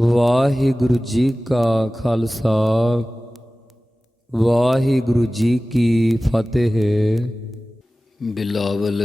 ਵਾਹਿਗੁਰੂ ਜੀ ਕਾ ਖਾਲਸਾ, ਵਾਹਿਗੁਰੂ ਜੀ ਕੀ ਫਤਿਹ। ਬਿਲਾਵਲ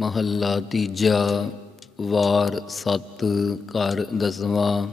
ਮਹੱਲਾ ਤੀਜਾ, ਵਾਰ ਸਤ ਘਰ ਦਸਵਾਂ।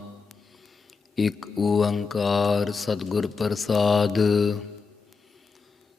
ਇੱਕ ਓੰਕਾਰ ਸਤਿਗੁਰ ਪ੍ਰਸਾਦ।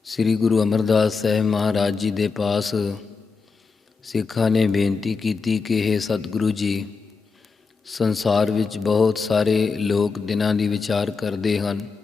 ਸ੍ਰੀ ਗੁਰੂ ਅਮਰਦਾਸ ਸਾਹਿਬ ਮਹਾਰਾਜ ਜੀ ਦੇ ਪਾਸ ਸਿੱਖਾਂ ਨੇ ਬੇਨਤੀ ਕੀਤੀ ਕਿ ਇਹ ਸਤਿਗੁਰੂ ਜੀ ਸੰਸਾਰ ਵਿੱਚ ਬਹੁਤ ਸਾਰੇ ਲੋਕ ਦਿਨਾਂ ਦੀ ਵਿਚਾਰ ਕਰਦੇ ਹਨ।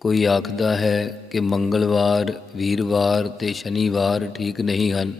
ਕੋਈ ਆਖਦਾ ਹੈ ਕਿ ਮੰਗਲਵਾਰ, ਵੀਰਵਾਰ ਤੇ ਸ਼ਨੀਵਾਰ ਠੀਕ ਨਹੀਂ ਹਨ।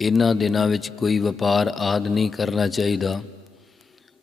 ਇਹਨਾਂ ਦਿਨਾਂ ਵਿੱਚ ਕੋਈ ਵਪਾਰ ਆਦ ਨਹੀਂ ਕਰਨਾ ਚਾਹੀਦਾ।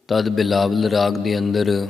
ਤਦ ਬਿਲਾਵਲ ਰਾਗ ਦੇ ਅੰਦਰ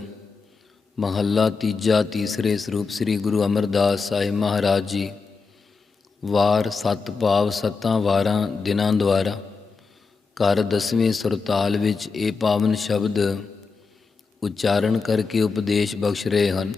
ਮਹੱਲਾ ਤੀਜਾ ਤੀਸਰੇ ਸਰੂਪ ਸ੍ਰੀ ਗੁਰੂ ਅਮਰਦਾਸ ਸਾਹਿਬ ਮਹਾਰਾਜ ਜੀ, ਵਾਰ ਸਤ ਭਾਵ ਸੱਤਾਂ ਵਾਰਾਂ ਦਿਨਾਂ ਦੁਆਰਾ ਘਰ ਦਸਵੇਂ ਸੁਰਤਾਲ ਵਿੱਚ ਇਹ ਪਾਵਨ ਸ਼ਬਦ ਉਚਾਰਨ ਕਰਕੇ ਉਪਦੇਸ਼ ਬਖਸ਼ ਰਹੇ ਹਨ।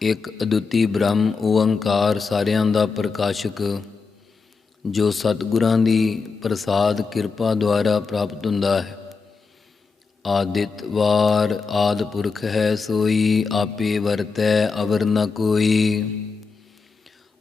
ਇੱਕ ਅਦੁੱਤੀ ਬ੍ਰਹਮ ਓੰਕਾਰ ਸਾਰਿਆਂ ਦਾ ਪ੍ਰਕਾਸ਼ਕ, ਜੋ ਸਤਿਗੁਰਾਂ ਦੀ ਪ੍ਰਸਾਦ ਕਿਰਪਾ ਦੁਆਰਾ ਪ੍ਰਾਪਤ ਹੁੰਦਾ ਹੈ। ਆਦਿਤ ਵਾਰ ਆਦ ਪੁਰਖ ਹੈ ਸੋਈ, ਆਪੇ ਵਰਤੈ ਅਵਰ ਨ ਕੋਈ।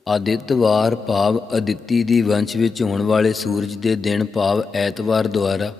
ਆਦਿਤਵਾਰ ਭਾਵ ਅਦਿੱਤੀ ਦੀ ਵੰਸ਼ ਵਿੱਚ ਹੋਣ ਵਾਲੇ ਸੂਰਜ ਦੇ ਦਿਨ ਭਾਵ ਐਤਵਾਰ ਦੁਆਰਾ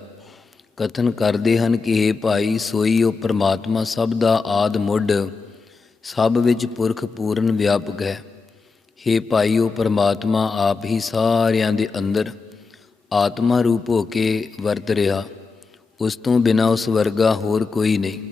ਕਥਨ ਕਰਦੇ ਹਨ ਕਿ ਇਹ ਭਾਈ, ਸੋਈ ਉਹ ਪ੍ਰਮਾਤਮਾ ਸਭ ਦਾ ਆਦ ਮੁੱਢ, ਸਭ ਵਿੱਚ ਪੁਰਖ ਪੂਰਨ ਵਿਆਪਕ ਹੈ। हे ਭਾਈ, ਉਹ ਪ੍ਰਮਾਤਮਾ ਆਪ ਹੀ ਸਾਰਿਆਂ ਦੇ ਅੰਦਰ ਆਤਮਾ ਰੂਪ ਹੋ ਕੇ ਵਰਤ ਰਿਹਾ, ਉਸ ਤੋਂ ਬਿਨਾ ਉਸ ਵਰਗਾ ਹੋਰ ਕੋਈ ਨਹੀਂ।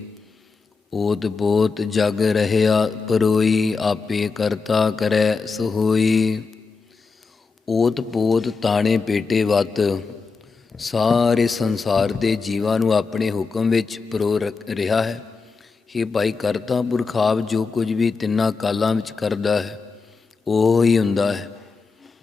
ਓਤ ਬੋਤ ਜਗ ਰਹਿਆ ਪਰੋਈ ਆਪੇ ਕਰਤਾ ਕਰੈ ਸੋਈ ਓਤ ਪੋਤ ਤਾਣੇ ਪੇਟੇ ਵਤ, ਸਾਰੇ ਸੰਸਾਰ ਦੇ ਜੀਵਾਂ ਨੂੰ ਆਪਣੇ ਹੁਕਮ ਵਿੱਚ ਪਰੋ ਰੱਖ, ਰਿਹਾ ਹੈ। ਇਹ ਭਾਈ ਕਰਤਾ ਪੁਰਖਾਵ ਜੋ ਕੁਝ ਵੀ ਤਿੰਨਾਂ ਕਾਲਾਂ ਵਿੱਚ ਕਰਦਾ ਹੈ, ਉਹ ਹੀ ਹੁੰਦਾ ਹੈ।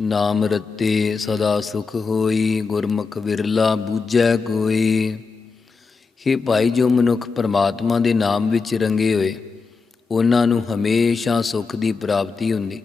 ਨਾਮ ਰਤੇ ਸਦਾ ਸੁਖ ਹੋਈ, ਗੁਰਮੁਖ ਵਿਰਲਾ ਬੂਝੈ ਕੋਈ। ਕਿ ਭਾਈ ਜੋ ਮਨੁੱਖ ਪਰਮਾਤਮਾ ਦੇ ਨਾਮ ਵਿੱਚ ਰੰਗੇ ਹੋਏ, ਉਹਨਾਂ ਨੂੰ ਹਮੇਸ਼ਾ ਸੁਖ ਦੀ ਪ੍ਰਾਪਤੀ ਹੁੰਦੀ।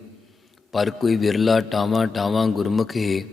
ਪਰ ਕੋਈ ਵਿਰਲਾ ਟਾਵਾਂ ਟਾਵਾਂ ਗੁਰਮੁਖ ਹੈ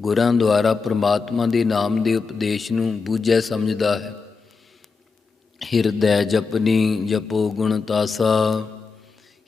ਗੁਰਾਂ ਦੁਆਰਾ ਪਰਮਾਤਮਾ ਦੇ ਨਾਮ ਦੇ ਉਪਦੇਸ਼ ਨੂੰ ਬੂਝੈ ਸਮਝਦਾ ਹੈ। ਹਿਰਦੈ ਜਪਨੀ ਜਪੋ ਗੁਣ ਤਾਸਾ,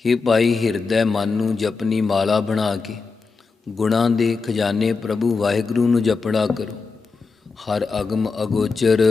ਹੇ ਭਾਈ ਹਿਰਦੈ ਮਨ ਨੂੰ ਜਪਨੀ ਮਾਲਾ ਬਣਾ ਕੇ, ਗੁਣਾਂ ਦੇ ਖਜ਼ਾਨੇ ਪ੍ਰਭੂ ਵਾਹਿਗੁਰੂ ਨੂੰ ਜਪੜਾ ਕਰੋ। ਹਰ ਅਗਮ ਅਗੋਚਰ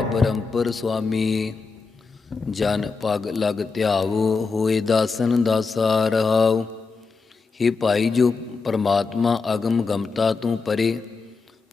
ਅਪਰੰਪਰ ਸੁਆਮੀ, ਜਨ ਪਗ ਲਗ ਧਿਆਵੋ, ਹੋਏ ਦਾਸਨ ਦਾਸਾ ਰਹਾਉ हे ਭਾਈ ਜੋ ਪਰਮਾਤਮਾ ਅਗਮ ਗਮਤਾ ਤੋਂ ਪਰੇ,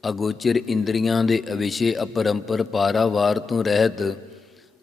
ਅਗੋਚਰ ਇੰਦਰੀਆਂ ਦੇ ਅਵਿਸ਼ੇ ਅਪਰੰਪਰ ਪਾਰਾਵਾਰ ਤੋਂ ਰਹਿਤ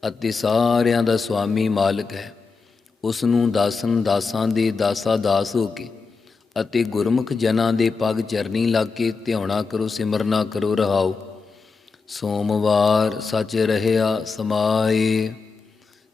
ਅਤੇ ਸਾਰਿਆਂ ਦਾ ਸੁਆਮੀ ਮਾਲਕ ਹੈ। ਉਸ ਨੂੰ ਦਾਸਨ ਦਾਸਾਂ ਦੇ ਦਾਸਾ ਦਾਸ ਹੋ ਕੇ ਅਤੇ ਗੁਰਮੁਖ ਜਨਾਂ ਦੇ ਪਗ ਚਰਨੀ ਲੱਗ ਕੇ ਧਿਆਉਣਾ ਕਰੋ, ਸਿਮਰਨਾ ਕਰੋ, ਰਹਾਓ। ਸੋਮਵਾਰ ਸੱਚ ਰਹਿਆ ਸਮਾਏ,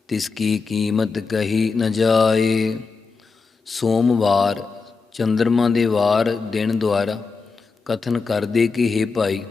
ਤਿਸ ਕੀ ਕੀਮਤ ਕਹੀ ਨ ਜਾਏ। ਸੋਮਵਾਰ ਚੰਦਰਮਾ ਦੇ ਵਾਰ ਦਿਨ ਦੁਆਰਾ ਕਥਨ ਕਰਦੇ ਕਿ हे ਭਾਈ,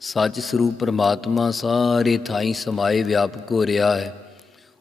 ਸੱਚ ਸਰੂਪ ਪਰਮਾਤਮਾ ਸਾਰੇ ਥਾਈਂ ਸਮਾਏ ਵਿਆਪਕ ਹੋ ਰਿਹਾ ਹੈ।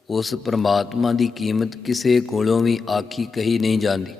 ਉਸ ਪਰਮਾਤਮਾ ਦੀ ਕੀਮਤ ਕਿਸੇ ਕੋਲੋਂ ਵੀ ਆਖੀ ਕਹੀ ਨਹੀਂ ਜਾਂਦੀ।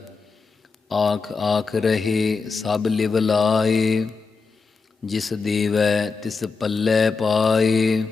ਆਖ ਆਖ ਰਹੇ ਸਭ ਲਿਵ ਲਾਏ, ਜਿਸ ਦੇਵੈ ਤਿਸ ਪੱਲੇ ਪਾਏ।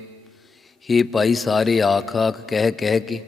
ਹੇ ਭਾਈ ਸਾਰੇ ਆਖ ਆਖ ਕਹਿ ਕਹਿ ਕੇ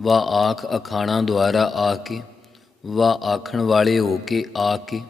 ਵਾ ਆਖ ਅਖਾਣਾ ਦੁਆਰਾ ਆ ਕੇ ਵਾ ਆਖਣ ਵਾਲੇ ਹੋ ਕੇ ਆ ਕੇ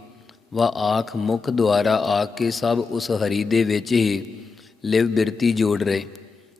ਵਾ ਆਖ ਮੁਖ ਦੁਆਰਾ ਆ ਕੇ ਸਭ ਉਸ ਹਰੀ ਦੇ ਵਿੱਚ ਹੀ ਲਿਵ ਬਿਰਤੀ ਜੋੜ ਰਹੇ।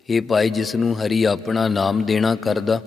हे ਭਾਈ ਜਿਸ ਨੂੰ ਹਰੀ ਆਪਣਾ ਨਾਮ ਦੇਣਾ ਕਰਦਾ,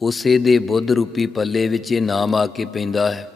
ਉਸੇ ਦੇ ਬੁੱਧ ਰੂਪੀ ਪੱਲੇ ਵਿੱਚ ਇਹ ਨਾਮ ਆ ਕੇ ਪੈਂਦਾ ਹੈ।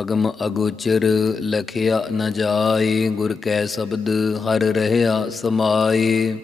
ਅਗਮ ਅਗੋਚਰ ਲਖਿਆ ਨ ਜਾਏ, ਗੁਰ ਕੈ ਸ਼ਬਦ ਹਰ ਰਹਿਆ ਸਮਾਏ।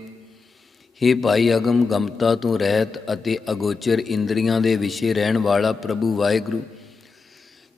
ਹੇ ਭਾਈ ਅਗਮ, ਗਮਤਾ ਤੋਂ ਰਹਿਤ ਅਤੇ ਅਗੋਚਰ ਇੰਦਰੀਆਂ ਦੇ ਵਿਸ਼ੇ ਰਹਿਣ ਵਾਲਾ ਪ੍ਰਭੂ ਵਾਹਿਗੁਰੂ।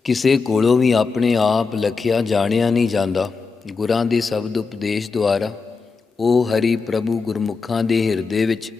ਕਿਸੇ ਕੋਲੋਂ ਵੀ ਆਪਣੇ ਆਪ ਲਖਿਆ ਜਾਣਿਆ ਨਹੀਂ ਜਾਂਦਾ। ਗੁਰਾਂ ਦੇ ਸ਼ਬਦ ਉਪਦੇਸ਼ ਦੁਆਰਾ ਉਹ ਹਰੀ ਪ੍ਰਭੂ ਗੁਰਮੁਖਾਂ ਦੇ ਹਿਰਦੇ ਵਿੱਚ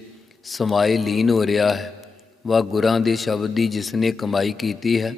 ਸਮਾਏ ਲੀਨ ਹੋ ਰਿਹਾ ਹੈ। ਵਾ ਗੁਰਾਂ ਦੇ ਸ਼ਬਦ ਦੀ ਜਿਸਨੇ ਕਮਾਈ ਕੀਤੀ ਹੈ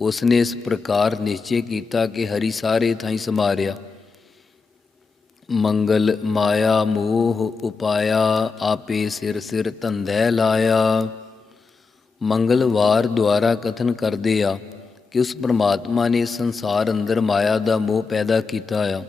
ਉਸਨੇ ਇਸ ਪ੍ਰਕਾਰ ਨਿਸ਼ਚੈ ਕੀਤਾ ਕਿ ਹਰੀ ਸਾਰੇ ਥਾਈਂ ਸਮਾ ਮੰਗਲ, ਮਾਇਆ, ਮੋਹ, ਉਪਾਇਆ, ਆਪੇ ਸਿਰ ਸਿਰ ਧੰਦੈ ਲਾਇਆ। ਮੰਗਲਵਾਰ ਦੁਆਰਾ ਕਥਨ ਕਰਦੇ ਆ ਕਿ ਉਸ ਪ੍ਰਮਾਤਮਾ ਨੇ ਸੰਸਾਰ ਅੰਦਰ ਮਾਇਆ ਦਾ ਮੋਹ ਪੈਦਾ ਕੀਤਾ ਆ।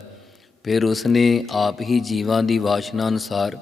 ਫਿਰ ਉਸਨੇ ਆਪ ਹੀ ਜੀਵਾਂ ਦੀ ਵਾਸ਼ਨਾ ਅਨੁਸਾਰ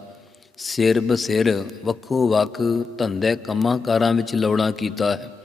ਸਿਰ ਬਸਿਰ, ਵੱਖੋ ਵੱਖ ਧੰਦੇ ਕੰਮਾਂ ਕਾਰਾਂ ਵਿੱਚ ਲਾਉਣਾ ਕੀਤਾ ਹੈ।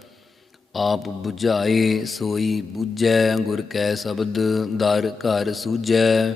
ਆਪ ਬੁਝਾਏ ਸੋਈ 부ਝੈ ਗੁਰ ਕੈ ਸ਼ਬਦ ਦਰ ਘਰ ਸੂਝੈ।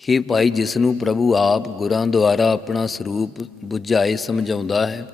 ਹੇ ਭਾਈ ਜਿਸ ਨੂੰ ਪ੍ਰਭੂ ਆਪ ਗੁਰਾਂ ਦੁਆਰਾ ਆਪਣਾ ਸਰੂਪ 부ਝਾਏ ਸਮਝਾਉਂਦਾ ਹੈ,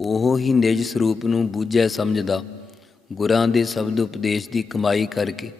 ਉਹ ਹੀ ਨਿਜ ਸਰੂਪ ਨੂੰ 부ਝੈ ਸਮਝਦਾ। ਗੁਰਾਂ ਦੇ ਸ਼ਬਦ ਉਪਦੇਸ਼ ਦੀ ਕਮਾਈ ਕਰਕੇ,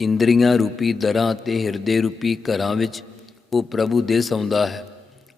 ਇੰਦਰੀਆਂ ਰੂਪੀ ਦਰਾਂ ਅਤੇ ਹਿਰਦੇ ਰੂਪੀ ਘਰਾਂ ਵਿੱਚ ਉਹ ਪ੍ਰਭੂ ਦੇ ਸੌਂਦਾ ਹੈ।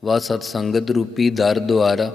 ਵਾ ਸਤ ਸੰਗਤ ਰੂਪੀ ਦਰ ਦੁਆਰਾ,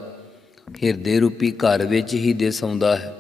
ਹਿਰਦੇ ਰੂਪੀ ਘਰ ਵਿੱਚ ਹੀ ਦੇ ਸੌਂਦਾ ਹੈ।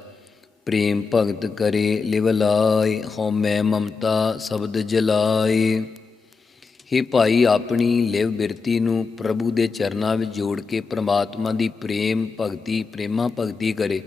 ਪ੍ਰੇਮ ਭਗਤ ਕਰੇ, ਲਿਵ ਲਾਏ ਹਉਮੈ ਮਮਤਾ, ਸ਼ਬਦ ਜਲਾਏ। ਹੇ ਭਾਈ ਆਪਣੀ ਲਿਵ ਬਿਰਤੀ ਨੂੰ ਪ੍ਰਭੂ ਦੇ ਚਰਨਾਂ ਵਿੱਚ ਜੋੜ ਕੇ ਪ੍ਰਮਾਤਮਾ ਦੀ ਪ੍ਰੇਮ ਭਗਤੀ, ਪ੍ਰੇਮਾ ਭਗਤੀ ਕਰੇ।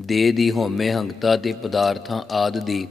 ਦੇਹ ਦੀ ਹਉਮੈ ਹੰਗਤਾ ਤੇ ਪਦਾਰਥਾਂ ਆਦ ਦੀ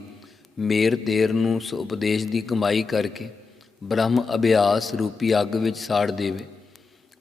ਮੇਰ ਤੇਰ ਨੂੰ ਸ ਉਪਦੇਸ਼ ਦੀ ਕਮਾਈ ਕਰਕੇ ਬ੍ਰਹਮ ਅਭਿਆਸ ਰੂਪੀ ਅੱਗ ਵਿੱਚ ਸਾੜ ਦੇਵੇ।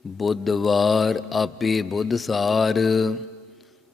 ਬੁੱਧਵਾਰ ਆਪੇ ਬੁੱਧ ਸਾਰ।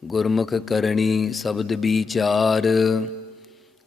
ਗੁਰਮੁਖ ਕਰਨੀ ਸ਼ਬਦ ਵਿਚਾਰ,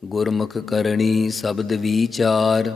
ਗੁਰਮੁਖ ਕਰਨੀ ਸ਼ਬਦ ਵਿਚਾਰ।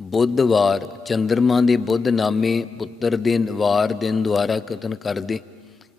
ਬੁੱਧਵਾਰ, ਚੰਦਰਮਾ ਦੇ ਬੁੱਧ ਨਾਮੇ ਪੁੱਤਰ ਦੇ ਵਾਰ ਦਿਨ ਦੁਆਰਾ ਕਥਨ ਕਰਦੇ,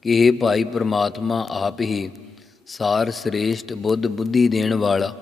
ਕਿ ਇਹ ਭਾਈ ਪ੍ਰਮਾਤਮਾ ਆਪ ਹੀ ਸਾਰ ਸ੍ਰੇਸ਼ਟ ਬੁੱਧ ਬੁੱਧੀ ਦੇਣ ਵਾਲਾ,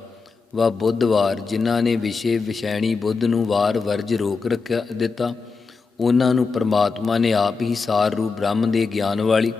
ਵਾ ਬੁੱਧਵਾਰ ਜਿਨ੍ਹਾਂ ਨੇ ਵਿਸ਼ੇ ਵਿਸ਼ੈਣੀ ਬੁੱਧ ਨੂੰ ਵਾਰ ਵਰਜ ਰੋਕ ਰੱਖਿਆ ਦਿੱਤਾ, ਉਹਨਾਂ ਨੂੰ ਪ੍ਰਮਾਤਮਾ ਨੇ ਆਪ ਹੀ ਸਾਰ ਰੂਪ ਬ੍ਰਹਮ ਦੇ ਗਿਆਨ ਵਾਲੀ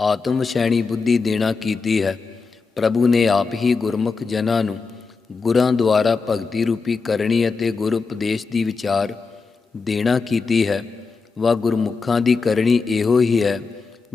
ਆਤਮ ਸੈਣੀ ਬੁੱਧੀ ਦੇਣਾ ਕੀਤੀ ਹੈ। ਪ੍ਰਭੂ ਨੇ ਆਪ ਹੀ ਗੁਰਮੁਖ ਜਨਾਂ ਨੂੰ ਗੁਰਾਂ ਦੁਆਰਾ ਭਗਤੀ ਰੂਪੀ ਕਰਨੀ ਅਤੇ ਗੁਰ ਉਪਦੇਸ਼ ਦੀ ਵਿਚਾਰ ਦੇਣਾ ਕੀਤੀ ਹੈ। ਵਾ ਗੁਰਮੁਖਾਂ ਦੀ ਕਰਨੀ ਇਹੋ ਹੀ ਹੈ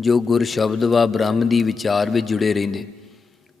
ਜੋ ਗੁਰ ਸ਼ਬਦ ਵਾ ਬ੍ਰਹਮ ਦੀ ਵਿਚਾਰ ਵਿੱਚ ਜੁੜੇ ਰਹਿੰਦੇ।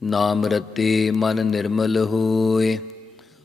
ਨਾਮ ਰਤੇ ਮਨ ਨਿਰਮਲ ਹੋਏ,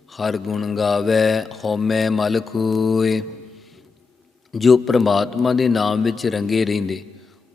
ਹਰ ਗੁਣ ਗਾਵੇ, ਹਉਮੈ ਮਲ ਹੋਏ। ਜੋ ਪ੍ਰਮਾਤਮਾ ਦੇ ਨਾਮ ਵਿੱਚ ਰੰਗੇ ਰਹਿੰਦੇ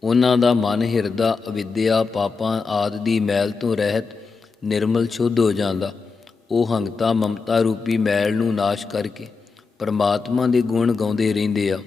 ਉਹਨਾਂ ਦਾ ਮਨ ਹਿਰਦਾ, ਅਵਿਦਿਆ, ਪਾਪਾਂ ਆਦਿ ਦੀ ਮੈਲ ਤੋਂ ਰਹਿਤ ਨਿਰਮਲ ਸ਼ੁੱਧ ਹੋ ਜਾਂਦਾ। ਉਹ ਹੰਗਤਾ, ਮਮਤਾ ਰੂਪੀ ਮੈਲ ਨੂੰ ਨਾਸ਼ ਕਰਕੇ ਪਰਮਾਤਮਾ ਦੇ ਗੁਣ ਗਾਉਂਦੇ ਰਹਿੰਦੇ ਆ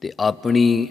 ਤੇ ਆਪਣੀ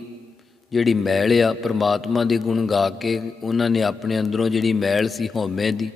ਜਿਹੜੀ ਮੈਲ ਆ, ਪਰਮਾਤਮਾ ਦੇ ਗੁਣ ਗਾ ਕੇ ਉਹਨਾਂ ਨੇ ਆਪਣੇ ਅੰਦਰੋਂ ਜਿਹੜੀ ਮੈਲ ਸੀ ਹਉਮੈ ਦੀ,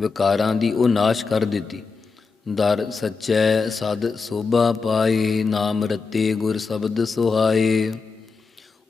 ਵਿਕਾਰਾਂ ਦੀ, ਉਹ ਨਾਸ਼ ਕਰ ਦਿੱਤੀ। ਦਰ ਸਚੈ ਸਦ ਸੋਭਾ ਪਾਏ, ਨਾਮ ਰਤੇ ਗੁਰ ਸ਼ਬਦ ਸੁਹਾਏ।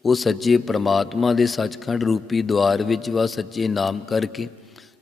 ਉਹ ਸੱਚੇ ਪ੍ਰਮਾਤਮਾ ਦੇ ਸੱਚਖੰਡ ਰੂਪੀ ਦੁਆਰ ਵਿੱਚ ਵਾ ਸੱਚੇ ਨਾਮ ਕਰਕੇ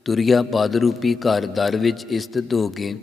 ਤੁਰਿਆ ਪਦ ਰੂਪੀ ਘਰ ਦਰ ਵਿੱਚ ਸਥਿਤ ਹੋ ਕੇ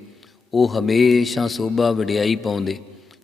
ਉਹ ਹਮੇਸ਼ਾ ਸੋਭਾ ਵਡਿਆਈ ਪਾਉਂਦੇ,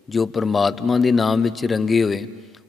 ਜੋ ਪ੍ਰਮਾਤਮਾ ਦੇ ਨਾਮ ਵਿੱਚ ਰੰਗੇ ਹੋਏ,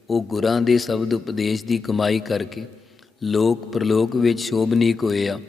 ਉਹ ਗੁਰਾਂ ਦੇ ਸ਼ਬਦ ਉਪਦੇਸ਼ ਦੀ ਕਮਾਈ ਕਰਕੇ ਲੋਕ ਪ੍ਰਲੋਕ ਵਿੱਚ ਸ਼ੋਭਨੀਕ ਹੋਏ ਆ।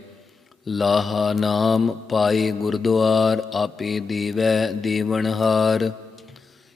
ਲਾਹਾ ਨਾਮ ਪਾਏ ਗੁਰਦੁਆਰ, ਆਪੇ ਦੇਵੈ ਦੇਵਨਹਾਰ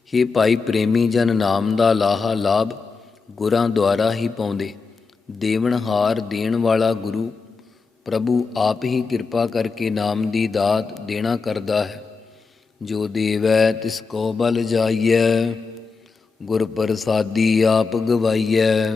हे ਭਾਈ ਪ੍ਰੇਮੀ ਜਨ ਨਾਮ ਦਾ ਲਾਹਾ ਲਾਭ ਗੁਰਾਂ ਦੁਆਰਾ ਹੀ ਪਾਉਂਦੇ। ਦੇਵਨਹਾਰ ਦੇਣ ਵਾਲਾ ਗੁਰੂ ਪ੍ਰਭੂ ਆਪ ਹੀ ਕਿਰਪਾ ਕਰਕੇ ਨਾਮ ਦੀ ਦਾਤ ਦੇਣਾ ਕਰਦਾ ਹੈ। ਜੋ ਦੇਵੈ ਤਿਸ ਕੋ ਬਲ ਜਾਈਐ ਗੁਰ ਪ੍ਰਸਾਦੀ ਆਪ ਗਵਾਈਐ।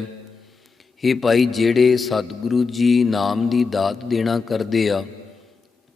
हे ਭਾਈ, ਜਿਹੜੇ ਸਤਿਗੁਰੂ ਜੀ ਨਾਮ ਦੀ ਦਾਤ ਦੇਣਾ ਕਰਦੇ ਆ,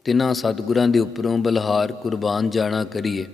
ਤਿਨਾਂ ਸਤਿਗੁਰਾਂ ਦੇ ਉੱਪਰੋਂ ਬਲਹਾਰ ਕੁਰਬਾਨ ਜਾਣਾ ਕਰੀਏ।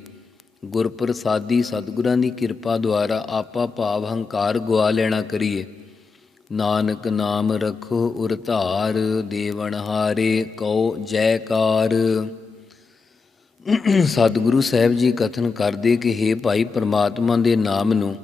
ਗੁਰਪ੍ਰਸਾਦੀ ਸਤਿਗੁਰਾਂ ਦੀ ਕਿਰਪਾ ਦੁਆਰਾ ਆਪਾ ਭਾਵ ਹੰਕਾਰ ਗਵਾ ਲੈਣਾ ਕਰੀਏ। ਨਾਨਕ ਨਾਮ ਰਖੋ ਉਰ ਧਾਰ ਦੇਵਨ ਹਾਰੇ ਕਉ ਜੈਕਾਰ। ਸਤਿਗੁਰੂ ਸਾਹਿਬ ਜੀ ਕਥਨ ਕਰਦੇ ਕਿ हे ਭਾਈ ਪ੍ਰਮਾਤਮਾ ਦੇ ਨਾਮ ਨੂੰ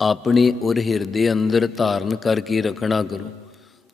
ਆਪਣੇ ਉਰ ਹਿਰਦੇ ਅੰਦਰ ਧਾਰਨ ਕਰਕੇ ਰੱਖਣਾ ਕਰੋ।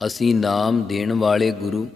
ਅਸੀਂ ਨਾਮ ਦੇਣ ਵਾਲੇ ਗੁਰੂ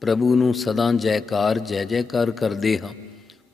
ਪ੍ਰਭੂ ਨੂੰ ਸਦਾ ਜੈਕਾਰ, ਜੈ ਜੈਕਾਰ ਕਰਦੇ ਹਾਂ।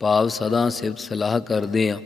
ਭਾਵ ਸਦਾ ਸਿਫਤ ਸਲਾਹ ਕਰਦੇ ਹਾਂ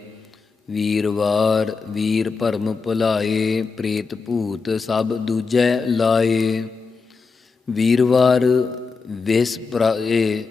ਵੀਰਵਾਰ ਵੀਰ ਭਰਮ ਭੁਲਾਏ, ਪ੍ਰੇਤ ਭੂਤ ਸਭ ਦੂਜੈ ਲਾਏ। ਵੀਰਵਾਰ ਵਿਸ ਪ੍ਰਾਏ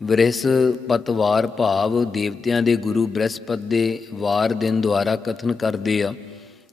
ਬ੍ਰਿਹਸ ਪਤਵਾਰ ਭਾਵ ਦੇਵਤਿਆਂ ਦੇ ਗੁਰੂ ਬ੍ਰਹਸਪਤ ਦੇ ਵਾਰ ਦਿਨ ਦੁਆਰਾ ਕਥਨ ਕਰਦੇ ਆ।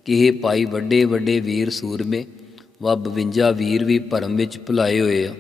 ਕਿ ਇਹ ਭਾਈ ਵੱਡੇ ਵੱਡੇ ਵੀਰ ਸੂਰਮੇ ਵਾ 52 ਵੀਰ ਵੀ ਭਰਮ ਵਿੱਚ ਭੁਲਾਏ ਹੋਏ ਆ।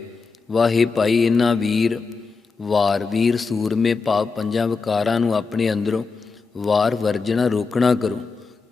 ਵਾਹੇ ਭਾਈ ਇਹਨਾਂ ਵੀਰ ਵਾਰ ਵੀਰ ਸੂਰਮੇ ਭਾਵ ਪੰਜਾਂ ਵਿਕਾਰਾਂ ਨੂੰ ਆਪਣੇ ਅੰਦਰੋਂ ਵਾਰ ਵਰਜਣਾ ਰੋਕਣਾ ਕਰੋ,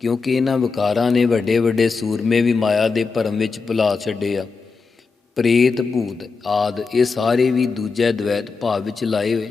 ਕਿਉਂਕਿ ਇਹਨਾਂ ਵਿਕਾਰਾਂ ਨੇ ਵੱਡੇ ਵੱਡੇ ਸੂਰਮੇ ਵੀ ਮਾਇਆ ਦੇ ਭਰਮ ਵਿੱਚ ਭੁਲਾ ਛੱਡੇ ਆ। ਪ੍ਰੇਤ ਭੂਤ ਆਦ, ਇਹ ਸਾਰੇ ਵੀ ਦੂਜੇ ਦ્વੈਤ ਭਾਵ ਵਿੱਚ ਲਾਏ ਹੋਏ।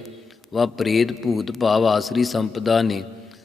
ਵਾ ਪ੍ਰੇਤ ਭੂਤ ਭਾਵ ਆਸਰੀ ਸੰਪਦਾ ਨੇ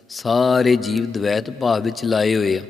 ਸਾਰੇ ਜੀਵ ਦ્વੈਤ ਭਾਵ ਵਿੱਚ ਲਾਏ ਹੋਏ ਆ।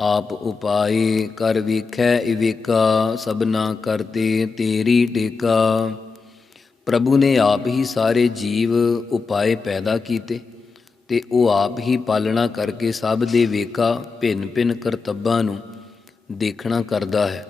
ਆਪ ਉਪਾਏ, ਕਰ ਵੇਖੈ, ਇਵੇਕਾ ਸਭਨਾ ਕਰਤੇ, ਤੇਰੀ ਟੇਕਾ। ਪ੍ਰਭੂ ਨੇ ਆਪ ਹੀ ਸਾਰੇ ਜੀਵ ਉਪਾਏ ਪੈਦਾ ਕੀਤੇ ਤੇ ਉਹ ਆਪ ਹੀ ਪਾਲਣਾ ਕਰਕੇ ਸਭ ਦੇ ਵੇਖਾ, ਭਿੰਨ ਭਿੰਨ ਕਰਤੱਬਾਂ ਨੂੰ ਦੇਖਣਾ ਕਰਦਾ ਹੈ।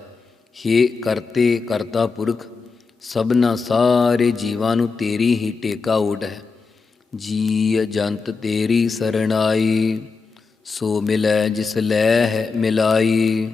ਹੇ ਕਰਤੇ ਕਰਤਾ ਪੁਰਖ, ਸਭਨਾ ਸਾਰੇ ਜੀਵਾਂ ਨੂੰ ਤੇਰੀ ਹੀ ਟੇਕਾ ਓਟ ਹੈ। ਜੀ ਜੰਤ ਤੇਰੀ ਸਰਣਾਈ, ਸੋ ਮਿਲੈ ਜਿਸ ਲੈ ਹੈ ਮਿਲਾਈ।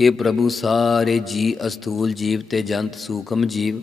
ਹੇ ਪ੍ਰਭੂ, ਸਾਰੇ ਜੀ ਅਸਥੂਲ ਜੀਵ ਤੇ ਜੰਤ ਸੂਖਮ ਜੀਵ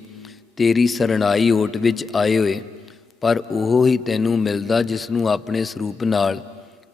ਤੇਰੀ ਸਰਣਾਈ ਓਟ ਵਿੱਚ ਆਏ ਹੋਏ, ਪਰ ਉਹ ਹੀ ਤੈਨੂੰ ਮਿਲਦਾ ਜਿਸ ਨੂੰ ਆਪਣੇ ਸਰੂਪ ਨਾਲ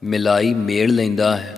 ਮਿਲਾਈ ਮੇਲ ਲੈਂਦਾ ਹੈ।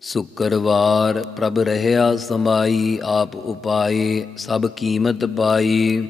ਸ਼ੁੱਕਰਵਾਰ ਪ੍ਰਭ ਰਹਿਆ ਸਮਾਈ, ਆਪ ਉਪਾਏ, ਸਭ ਕੀਮਤ ਪਾਈ।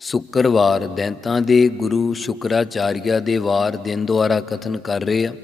ਸ਼ੁੱਕਰਵਾਰ ਦੈਂਤਾਂ ਦੇ ਗੁਰੂ ਸ਼ੁਕਰਾਚਾਰੀਆ ਦੇ ਵਾਰ ਦਿਨ ਦੁਆਰਾ ਕਥਨ ਕਰ ਰਹੇ ਆ।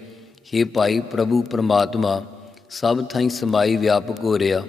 हे ਭਾਈ ਪ੍ਰਭੂ ਪਰਮਾਤਮਾ, ਸਭ ਥਾਈਂ ਸਮਾਈ ਵਿਆਪਕ ਹੋ ਰਿਹਾ।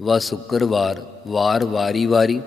ਵਾ ਸ਼ੁੱਕਰਵਾਰ, ਵਾਰ ਵਾਰੀ ਵਾਰੀ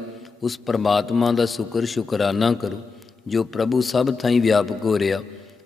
ਉਸ ਪਰਮਾਤਮਾ ਦਾ ਸ਼ੁਕਰ ਸ਼ੁਕਰਾਨਾ ਕਰੋ, ਜੋ ਪ੍ਰਭੂ ਸਭ ਥਾਈਂ ਵਿਆਪਕ ਹੋ ਰਿਹਾ।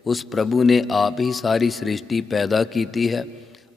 ਉਸ ਪ੍ਰਭੂ ਨੇ ਆਪ ਹੀ ਸਾਰੀ ਸ੍ਰਿਸ਼ਟੀ ਪੈਦਾ ਕੀਤੀ ਹੈ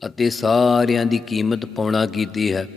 ਅਤੇ ਸਾਰਿਆਂ ਦੀ ਕੀਮਤ ਪਾਉਣਾ ਕੀਤੀ ਹੈ।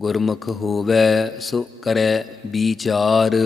ਗੁਰਮੁਖ ਹੋਵੇ, ਸੋ ਕਰੈ ਵਿਚਾਰ।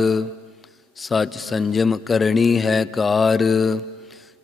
ਸੱਚ ਸੰਜਮ ਕਰਨੀ ਹੈ ਕਾਰ।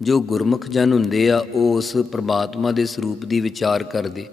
ਜੋ ਗੁਰਮੁਖ ਜਨ ਹੁੰਦੇ ਆ, ਉਹ ਉਸ ਪ੍ਰਮਾਤਮਾ ਦੇ ਸਰੂਪ ਦੀ ਵਿਚਾਰ ਕਰਦੇ।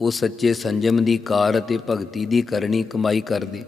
ਉਹ ਸੱਚੇ ਸੰਜਮ ਦੀ ਕਾਰ ਅਤੇ ਭਗਤੀ ਦੀ ਕਰਨੀ ਕਮਾਈ ਕਰਦੇ।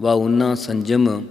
ਵਾ ਉਹਨਾਂ ਸੰਜਮ,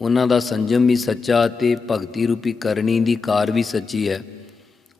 ਉਹਨਾਂ ਦਾ ਸੰਜਮ ਵੀ ਸੱਚਾ ਅਤੇ ਭਗਤੀ ਰੂਪੀ ਕਰਨੀ ਦੀ ਕਾਰ ਵੀ ਸੱਚੀ ਹੈ।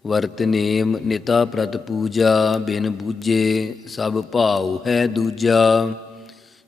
ਵਰਤ ਨੇਮ ਨਿਤਾ ਪ੍ਰਤ ਪੂਜਾ, ਬਿਨ ਬੂਝੇ ਸਭ ਭਾਉ ਹੈ ਦੂਜਾ।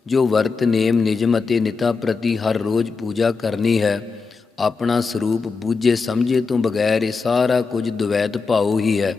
ਜੋ ਵਰਤ ਨੇਮ ਨਿਜਮ ਅਤੇ ਨਿਤਾ ਪ੍ਰਤੀ ਹਰ ਰੋਜ਼ ਪੂਜਾ ਕਰਨੀ ਹੈ, ਆਪਣਾ ਸਰੂਪ ਬੂਝੇ ਸਮਝੇ ਤੋਂ ਬਗੈਰ ਇਹ ਸਾਰਾ ਕੁਝ ਦੁਵੈਤ ਭਾਉ ਹੀ ਹੈ।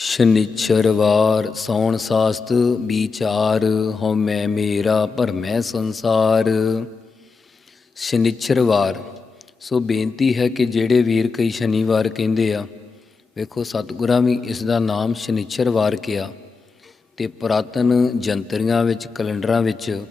ਸ਼ਨਿਚਰਵਾਰ ਸੌਣ ਸਾਸਤ ਵਿਚਾਰ ਹਉਮੈ ਮੇਰਾ ਭਰਮੈ ਸੰਸਾਰ। ਸ਼ਨਿਚਰਵਾਰ ਸੋ ਬੇਨਤੀ ਹੈ ਕਿ ਜਿਹੜੇ ਵੀਰ ਕਈ ਸ਼ਨੀਵਾਰ ਕਹਿੰਦੇ ਆ, ਵੇਖੋ ਸਤਿਗੁਰਾਂ ਵੀ ਇਸ ਦਾ ਨਾਮ ਸ਼ਨਿਚਰਵਾਰ ਕਿਹਾ। ਤੇ ਪੁਰਾਤਨ ਜੰਤਰੀਆਂ ਵਿੱਚ, ਕੈਲੰਡਰਾਂ ਵਿੱਚ,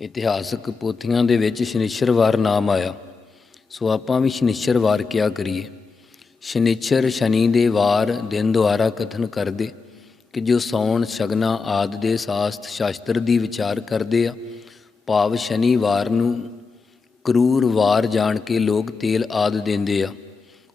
ਇਤਿਹਾਸਕ ਪੋਥੀਆਂ ਦੇ ਵਿੱਚ ਸ਼ਨਿਚਰਵਾਰ ਨਾਮ ਆਇਆ। ਸੋ ਆਪਾਂ ਵੀ ਸ਼ਨਿਚਰਵਾਰ ਕਿਹਾ ਕਰੀਏ? ਸ਼ਨਿਚਰ ਸ਼ਨੀ ਦੇ ਵਾਰ ਦਿਨ ਦੁਆਰਾ ਕਥਨ ਕਰਦੇ ਕਿ ਜੋ ਸੌਣ, ਸ਼ਗਨਾ ਆਦ ਦੇ ਸਾਸਤ ਸ਼ਾਸਤਰ ਦੀ ਵਿਚਾਰ ਕਰਦੇ ਆ, ਭਾਵ ਸ਼ਨੀਵਾਰ ਨੂੰ ਕਰੂਰ ਵਾਰ ਜਾਣ ਕੇ ਲੋਕ ਤੇਲ ਆਦ ਦਿੰਦੇ ਆ।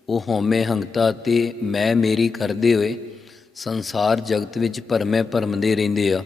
ਉਹ ਹਉਮੈ ਹੰਗਤਾ ਤੇ ਮੈਂ ਮੇਰੀ ਕਰਦੇ ਹੋਏ ਸੰਸਾਰ ਜਗਤ ਵਿੱਚ ਭਰਮੇ ਭਰਮਦੇ ਰਹਿੰਦੇ ਆ।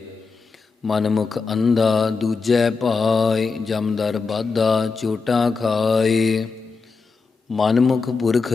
ਮਨਮੁਖ ਅੰਧਾ ਦੂਜੈ ਭਾਏ, ਜਮਦਰ ਬਾਧਾ ਚੋਟਾਂ ਖਾਏ। ਮਨਮੁਖ ਪੁਰਖ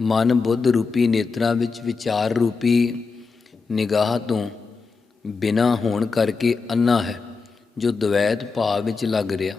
ਮਨ ਬੁੱਧ ਰੂਪੀ ਨੇਤਰਾਂ ਵਿੱਚ ਵਿਚਾਰ ਰੂਪੀ ਨਿਗਾਹ ਤੋਂ ਬਿਨਾ ਹੋਣ ਕਰਕੇ ਅੰਨਾ ਹੈ, ਜੋ ਦਵੈਤ ਭਾਵ ਵਿੱਚ ਲੱਗ ਰਿਹਾ।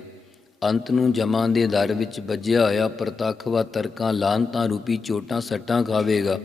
ਅੰਤ ਨੂੰ ਜਮਾਂ ਦੇ ਦਰ ਵਿੱਚ ਵੱਜਿਆ ਹੋਇਆ ਪ੍ਰਤੱਖ ਵਾ ਤਰਕਾਂ ਲਾਂਤਾਂ ਰੂਪੀ ਚੋਟਾਂ ਸੱਟਾਂ ਖਾਵੇਗਾ।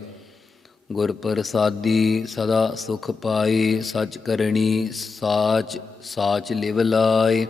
ਗੁਰ ਪ੍ਰਸਾਦੀ ਸਦਾ ਸੁਖ ਪਾਏ, ਸੱਚ ਕਰਣੀ ਸਾਚ ਸਾਚ ਲਿਵ ਲਾਏ।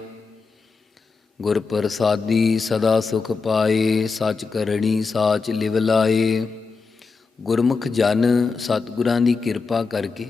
ਗੁਰ ਪ੍ਰਸਾਦੀ ਸਦਾ ਸੁਖ ਪਾਏ, ਸਚ ਕਰਣੀ ਸਾਚ ਲਿਵ ਲਾਏ। ਗੁਰਮੁਖ ਜਨ, ਸਤਿਗੁਰਾਂ ਦੀ ਕਿਰਪਾ ਕਰਕੇ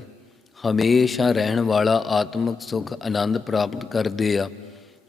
ਹਮੇਸ਼ਾ ਰਹਿਣ ਵਾਲਾ ਆਤਮਿਕ ਸੁਖ ਆਨੰਦ ਪ੍ਰਾਪਤ ਕਰਦੇ ਆ,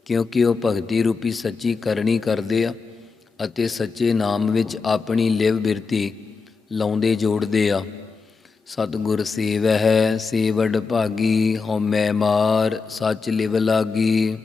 ਕਿਉਂਕਿ ਉਹ ਭਗਤੀ ਰੂਪੀ ਸੱਚੀ ਕਰਨੀ ਕਰਦੇ ਆ ਅਤੇ ਸੱਚੇ ਨਾਮ ਵਿੱਚ ਆਪਣੀ ਲਿਵ ਬਿਰਤੀ ਲਾਉਂਦੇ ਜੋੜਦੇ ਆ। ਸਤਿਗੁਰ ਸੇਵਹਿ ਸੇਵੜ ਭਾਗੀ, ਹਉਮੈ ਮਾਰ, ਸੱਚ ਲਿਵ ਲਾਗੀ।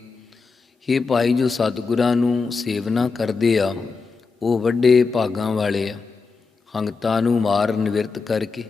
ਹੇ ਭਾਈ ਜੋ ਸਤਿਗੁਰਾਂ ਨੂੰ ਸੇਵਨਾ ਕਰਦੇ ਆ, ਉਹ ਵੱਡੇ ਭਾਗਾਂ ਵਾਲੇ ਆ। ਹੰਗਤਾ ਨੂੰ ਮਾਰ ਨਿਵਰਤ ਕਰਕੇ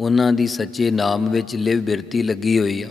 ਉਹਨਾਂ ਦੀ ਸੱਚੇ ਨਾਮ ਵਿੱਚ ਲਿਵ ਬਿਰਤੀ ਲੱਗੀ ਹੋਈ ਆ।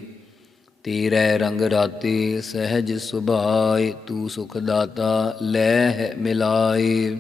ਤੇਰੇ ਰੰਗ ਰਾਤੇ ਸਹਿਜ ਸੁਭਾਏ, ਤੂੰ ਸੁਖ ਦਾਤਾ ਲੈ ਹੈ ਮਿਲਾਏ।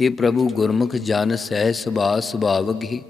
हे ਪ੍ਰਭੂ, ਗੁਰਮੁਖ ਜਨ ਸਹਿਜ ਸੁਭਾਅ ਸੁਭਾਵਕ ਹੀ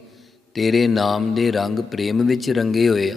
ਤੇਰੇ ਨਾਮ ਦੇ ਰੰਗ ਪ੍ਰੇਮ ਵਿੱਚ ਰੰਗੇ ਹੋਏ ਆ।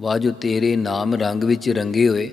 ਵਾ ਜੋ ਤੇਰੇ ਨਾਮ ਰੰਗ ਵਿੱਚ ਰੰਗੇ ਹੋਏ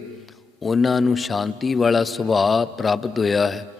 ਉਹਨਾਂ ਨੂੰ ਸ਼ਾਂਤੀ ਵਾਲਾ ਸੁਭਾਅ ਪ੍ਰਾਪਤ ਹੋਇਆ ਹੈ।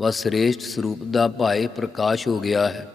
ਵਾ ਸ੍ਰੇਸ਼ਟ ਸਰੂਪ ਦਾ ਭਾਏ ਪ੍ਰਕਾਸ਼ ਹੋ ਗਿਆ ਹੈ।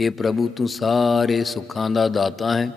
हे ਪ੍ਰਭੂ, ਤੂੰ ਸਾਰੇ ਸੁੱਖਾਂ ਦਾ ਦਾਤਾ ਹੈ।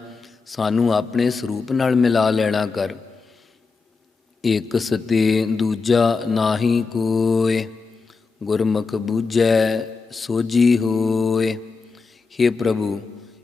ਸਾਨੂੰ ਆਪਣੇ ਸਰੂਪ ਨਾਲ ਮਿਲਾ ਲੈਣਾ ਕਰ। ਇਕ ਸਤੇ ਦੂਜਾ ਨਾਹੀ ਕੋਏ, ਗੁਰਮੁਖ ਬੂਝੈ ਸੋਜੀ ਹੋਏ। हे ਪ੍ਰਭੂ,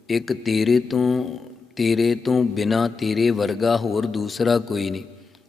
ਇੱਕ ਤੇਰੇ ਤੋਂ ਤੇਰੇ ਤੋਂ ਬਿਨਾ ਤੇਰੇ ਵਰਗਾ ਹੋਰ ਦੂਸਰਾ ਕੋਈ ਨਹੀਂ।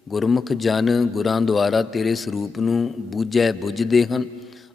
ਗੁਰਮੁਖ ਜਨ ਗੁਰਾਂ ਦੁਆਰਾ ਤੇਰੇ ਸਰੂਪ ਨੂੰ ਬੂਝੈ ਬੁੱਝਦੇ ਹਨ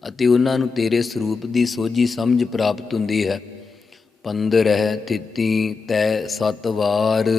ਅਤੇ ਉਹਨਾਂ ਨੂੰ ਤੇਰੇ ਸਰੂਪ ਦੀ ਸੋਝੀ ਸਮਝ ਪ੍ਰਾਪਤ ਹੁੰਦੀ ਹੈ। ਪੰਦਰਹਿ ਤਿੱਤੀ ਤੈ ਸਤ ਵਾਰ,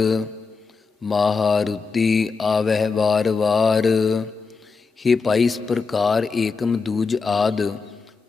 ਮਹਾਰੁਤੀ ਆਵਹਿ ਵਾਰ ਵਾਰ। ਹੇ ਭਾਈ ਇਸ ਪ੍ਰਕਾਰ ਏਕਮ ਦੂਜ ਆਦ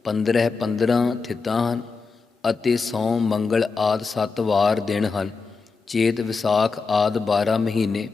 15 15 ਥਿੱਤਾਂ ਹਨ ਅਤੇ ਸੌ ਮੰਗਲ ਆਦ ਸੱਤ ਵਾਰ ਦਿਨ ਹਨ। ਚੇਤ ਵਿਸਾਖ ਆਦ 12 ਮਹੀਨੇ।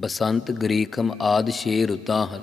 ਬਸੰਤ, ਗਰੀਖਮ ਆਦ ਛੇ ਰੁੱਤਾਂ ਹਨ,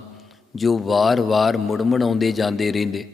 ਜੋ ਵਾਰ-ਵਾਰ ਮੁੜ-ਮੁੜ ਆਉਂਦੇ ਜਾਂਦੇ ਰਹਿੰਦੇ।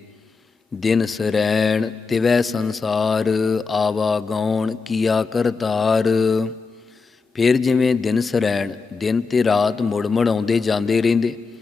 ਦਿਨ ਸਰੈਣ ਤਿਵੈ ਸੰਸਾਰ, ਆਵਾ ਗਾਉਣ ਕੀਆ ਕਰਤਾਰ ਫਿਰ ਜਿਵੇਂ ਦਿਨ ਸਰੈਣ, ਦਿਨ ਤੇ ਰਾਤ ਮੁੜ-ਮੁੜ ਆਉਂਦੇ ਜਾਂਦੇ ਰਹਿੰਦੇ,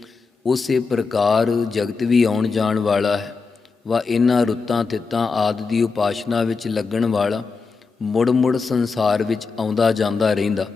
ਉਸੇ ਪ੍ਰਕਾਰ ਜਗਤ ਵੀ ਆਉਣ ਜਾਣ ਵਾਲਾ ਹੈ। ਵਾ ਇਹਨਾਂ ਰੁੱਤਾਂ, ਤਿੱਤਾਂ ਆਦਿ ਦੀ ਉਪਾਸ਼ਨਾ ਵਿੱਚ ਲੱਗਣ ਵਾਲਾ ਮੁੜ-ਮੁੜ ਸੰਸਾਰ ਵਿੱਚ ਆਉਂਦਾ ਜਾਂਦਾ ਰਹਿੰਦਾ।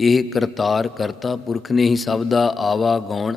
ਇਹ ਕਰਤਾਰ ਕਰਤਾ ਪੁਰਖ ਨੇ ਹੀ ਸਭ ਦਾ ਆਵਾ ਗਾਉਣ,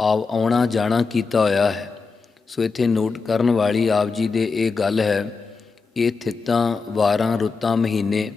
ਆਵ ਆਉਣਾ ਜਾਣਾ ਕੀਤਾ ਹੋਇਆ ਹੈ। ਸੋ ਇੱਥੇ ਨੋਟ ਕਰਨ ਵਾਲੀ ਆਪ ਜੀ ਦੇ ਇਹ ਗੱਲ ਹੈ, ਇਹ ਥਿੱਤਾਂ, ਵਾਰਾਂ, ਰੁੱਤਾਂ, ਮਹੀਨੇ,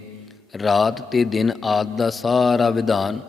ਰਾਤ ਤੇ ਦਿਨ ਆਦ ਦਾ ਸਾਰਾ ਵਿਧਾਨ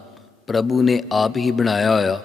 ਪ੍ਰਭੂ ਨੇ ਆਪ ਹੀ ਬਣਾਇਆ ਹੋਇਆ।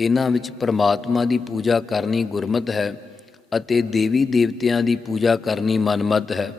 ਇਹਨਾਂ ਵਿੱਚ ਪਰਮਾਤਮਾ ਦੀ ਪੂਜਾ ਕਰਨੀ ਗੁਰਮਤ ਹੈ ਅਤੇ ਦੇਵੀ ਦੇਵਤਿਆਂ ਦੀ ਪੂਜਾ ਕਰਨੀ ਮਨਮਤ ਹੈ।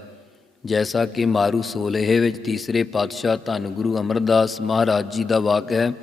ਜੈਸਾ ਕਿ ਮਾਰੂ ਸੋਲਹੇ ਵਿੱਚ ਤੀਸਰੇ ਪਾਤਸ਼ਾਹ ਧੰਨ ਗੁਰੂ ਅਮਰਦਾਸ ਮਹਾਰਾਜ ਜੀ ਦਾ ਵਾਕ ਹੈ,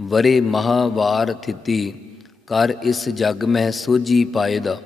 ਵਰੇ ਮਹਾਵਾਰ ਥਿਤੀ, ਕਰ ਇਸ ਜਗ ਮਹਿ ਸੋਜੀ ਪਾਏਦਾ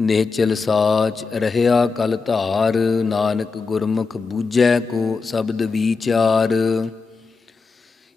ਨੇਚਲ ਸਾਚ ਰਹਿਆ ਕਲ ਧਾਰ, ਨਾਨਕ ਗੁਰਮੁਖ ਬੂਝੈ ਕੋ ਸ਼ਬਦ ਵਿਚਾਰ।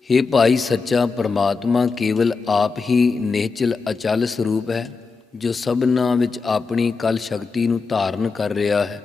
हे ਭਾਈ ਸੱਚਾ ਪ੍ਰਮਾਤਮਾ, ਕੇਵਲ ਆਪ ਹੀ ਨਿਹਚਲ ਅਚਲ ਸਰੂਪ ਹੈ, ਜੋ ਸਭਨਾ ਵਿੱਚ ਆਪਣੀ ਕਲ ਸ਼ਕਤੀ ਨੂੰ ਧਾਰਨ ਕਰ ਰਿਹਾ ਹੈ।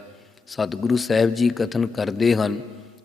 ਸਤਿਗੁਰੂ ਸਾਹਿਬ ਜੀ ਕਥਨ ਕਰਦੇ ਹਨ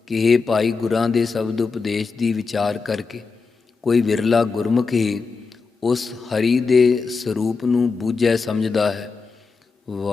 ਕਿ ਇਹ ਭਾਈ ਗੁਰਾਂ ਦੇ ਸ਼ਬਦ ਉਪਦੇਸ਼ ਦੀ ਵਿਚਾਰ ਕਰਕੇ ਕੋਈ ਵਿਰਲਾ ਗੁਰਮੁਖ ਹੀ ਉਸ ਹਰੀ ਦੇ ਸਰੂਪ ਨੂੰ ਬੂਝੈ ਸਮਝਦਾ ਹੈ। ਵਾਹਿਗੁਰੂ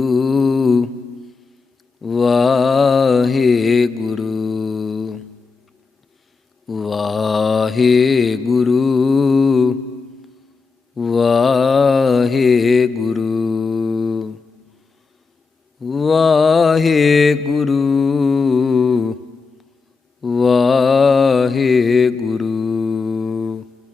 ਵਾਹਿਗੁਰੂ